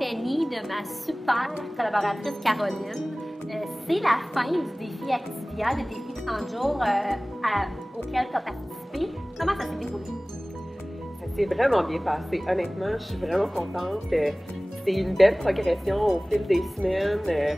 compagnie de ma super collaboratrice Caroline. Euh, c'est la fin du défi Activia, le défi 30 jours euh, auquel tu as participé. Comment ça s'est déroulé? Ça s'est vraiment bien passé. Honnêtement, je suis vraiment contente. C'est une belle progression au fil des semaines. Euh,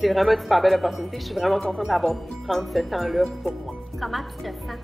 c'est vraiment une super belle opportunité. Je suis vraiment contente d'avoir pu prendre ce temps-là pour moi. Comment tu te sens?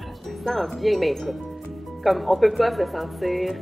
Ah, je me sens bien, mais écoute, comme on peut pas se sentir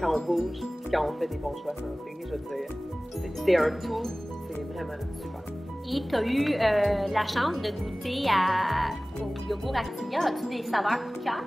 quand on bouge quand on fait des bons choix santé, je veux dire, c'est un tout, c'est vraiment super. Et tu as eu euh, la chance de goûter à, au yogourt Activia. As-tu des saveurs coup de cœur?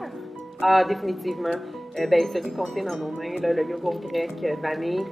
Ah, définitivement. Euh, ben, celui qu'on tient dans nos mains, là, le yogourt grec euh, vanille,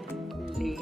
les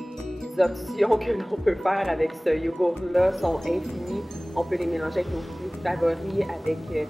options que l'on peut faire avec ce yogourt-là sont infinies. On peut les mélanger avec nos fruits favoris, avec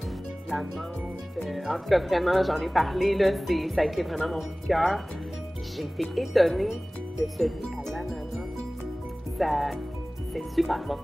euh, en tout cas, vraiment, j'en ai parlé, là, ça a été vraiment mon coup de cœur. J'ai été étonnée de celui à l'ananas. Ça, c'est super bon.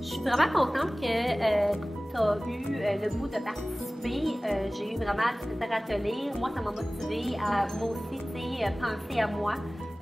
Je suis vraiment contente que tu as eu euh, le goût de participer. Euh, j'ai eu vraiment du plaisir à te lire. Moi, ça m'a motivé à moi aussi euh, penser à moi,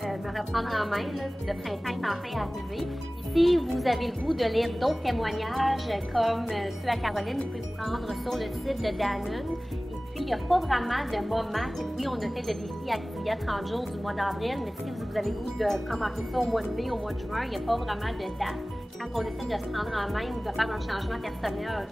me reprendre en main. le printemps est enfin arrivé. Et si vous avez le goût de lire d'autres témoignages comme ceux à Caroline, vous pouvez vous rendre sur le site de Danone. Et puis, il n'y a pas vraiment de moment. Oui, on a fait le défi Activia 30 jours du mois d'avril, mais si vous avez le goût de commencer ça au mois de mai, au mois de juin, il n'y a pas vraiment de date quand on essaie de se prendre en main ou de faire un changement personnel,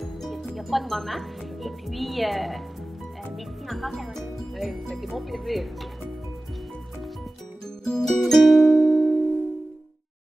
il n'y a, pas de moment. Et puis, euh, euh, merci encore, Caroline. Mon plaisir.